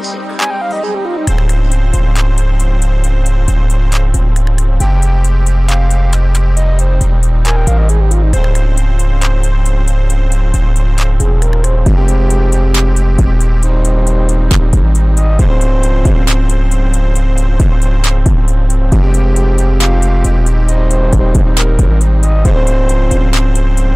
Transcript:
This